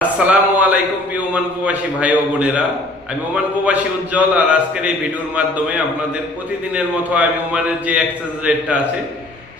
আসসালামু আলাইকুম প্রিয় ওমান প্রবাসী ভাই ও বোনেরা। আমি ওমান প্রবাসী উজ্জ্বল, আর আজকের এই ভিডিওর মাধ্যমে আপনাদের প্রতিদিনের মতো আমি ওমানের যে এক্সচেঞ্জ রেটটা আছে,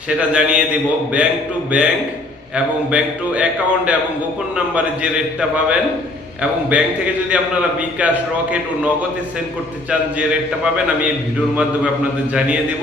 সেটা জানিয়ে দিব। ব্যাংক টু ব্যাংক এবং ব্যাংক টু অ্যাকাউন্ট এবং গোপন নাম্বারে যে রেটটা পাবেন এবং ব্যাংক থেকে যদি আপনারা বিকাশ রকেট ও নগদে সেন্ড করতে চান, যে রেটটা পাবেন, আমি এই ভিডিওর মাধ্যমে আপনাদের জানিয়ে দেব।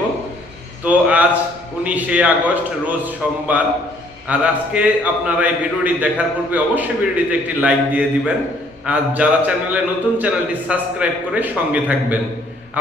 তো আজ উনিশে আগস্ট, রোজ সোমবার আর আজকে আপনারা এই ভিডিওটি দেখার পূর্বে অবশ্যই ভিডিওটিতে একটি লাইক দিয়ে দিবেন। আর যারা চ্যানেলে নতুন, চ্যানেলটি সাবস্ক্রাইব করে সঙ্গে থাকবেন।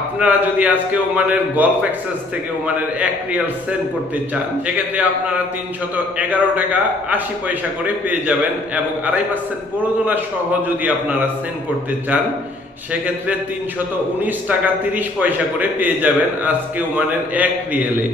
আপনারা যদি আজকে ওমানের গল্ফ এক্সেস থেকে ওমানের এক রিয়াল সেন্ড করতে চান সেক্ষেত্রে আপনারা তিনশত এগারো টাকা আশি পয়সা করে পেয়ে যাবেন এবং আড়াই পার্সেন্ট প্রণোদনা সহ যদি আপনারা সেন্ড করতে চান, সেক্ষেত্রে তিনশত উনিশ টাকা তিরিশ পয়সা করে পেয়ে যাবেন আজকে ওমানের এক রিয়েলে।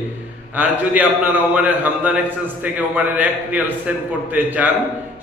আর যদি আপনারা ওমানের হামদান এক্সচেঞ্জ থেকে ওমানের এক রিয়াল সেন্ড করতে চান,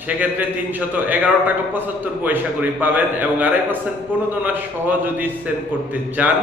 সেক্ষেত্রে তিনশত এগারো টাকা পঁচাত্তর পয়সা করে পাবেন এবং আড়াই পার্সেন্ট প্রণোদনা সহ যদি সেন্ড করতে চান,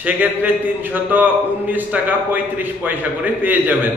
সেক্ষেত্রে তিনশত উনিশ টাকা পঁয়ত্রিশ পয়সা করে পেয়ে যাবেন।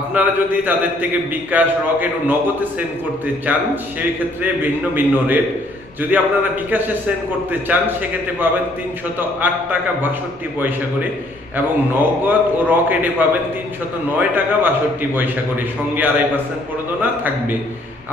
আপনারা যদি তাদের থেকে বিকাশ, রকেট ও নগদে সেন্ড করতে চান, সেই ক্ষেত্রে ভিন্ন ভিন্ন রেট। যদি আপনারা বিকাশে সেন্ড করতে চান, সেক্ষেত্রে পাবেন তিনশত আট টাকা বাষট্টি পয়সা করে এবং নগদ ও রকেটে পাবেন তিনশত নয় টাকা বাষট্টি পয়সা করে। সঙ্গে আড়াই পার্সেন্ট প্রণোদনা থাকবে।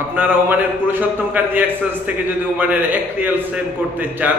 আপনারা ওমানের পুরুষোত্তম কান্ট্রি এক্সচেঞ্জ থেকে যদি ওমানের এক রিয়াল সেন্ড করতে চান,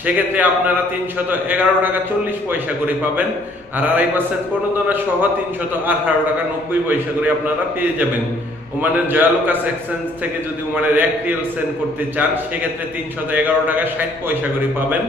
সেক্ষেত্রে আপনারা তিনশত এগারো টাকা চল্লিশ পয়সা করে পাবেন আর আড়াই পার্সেন্ট প্রণোদনা সহ তিনশত আঠারো টাকা নব্বই পয়সা করে আপনারা পেয়ে যাবেন। ওমানের জয়ালুকাস এক্সচেঞ্জ থেকে যদি ওমানের এক রিয়েল সেন্ড করতে চান, সেক্ষেত্রে তিনশত এগারো টাকা ষাট পয়সা করে পাবেন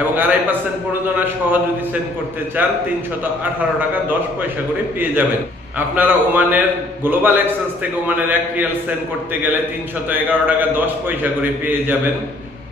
এবং আড়াই পার্সেন্ট প্রণোদনা সহ যদি সেন্ড করতে চান, তিনশত আঠারো টাকা দশ পয়সা করে পেয়ে যাবেন। আপনারা ওমানের গ্লোবাল এক্সচেঞ্জ থেকে ওমানের এক রিয়েল সেন্ড করতে গেলে তিনশত এগারো টাকা দশ পয়সা করে পেয়ে যাবেন।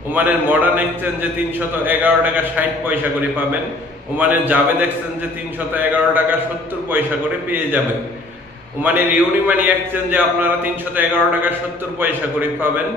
ওমানের মডার্ন এক্সচেঞ্জে তিনশত এগারো টাকা ষাট পয়সা করে পাবেন। ওমানের জাভেদ এক্সচেঞ্জে তিনশত এগারো টাকা সত্তর পয়সা করে পেয়ে যাবেন। ওমানের ইউনিমানি এক্সচেঞ্জে আপনারা তিনশত এগারো টাকা সত্তর পয়সা করে পাবেন।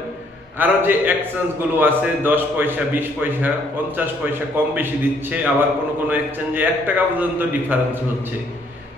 আরও যে এক্সচেঞ্জগুলো আছে, দশ পয়সা, বিশ পয়সা, পঞ্চাশ পয়সা কম বেশি দিচ্ছে, আবার কোনো কোনো এক্সচেঞ্জে এক টাকা পর্যন্ত ডিফারেন্স হচ্ছে।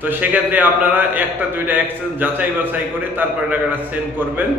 তো সেক্ষেত্রে আপনারা একটা, দুইটা এক্সচেঞ্জ যাচাই বাছাই করে তারপরে টাকাটা সেন্ড করবেন।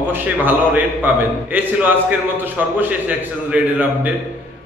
অবশ্যই ভালো রেট পাবেন। এই ছিল আজকের মতো সর্বশেষ এক্সচেঞ্জ রেটের আপডেট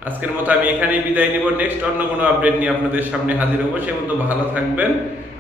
আজকের মতো আমি এখানেই বিদায় নিব। নেক্সট অন্য কোনো আপডেট নিয়ে আপনাদের সামনে হাজির হব। সে মতো ভালো থাকবেন।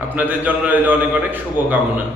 আপনাদের জন্য রইল অনেক অনেক শুভকামনা।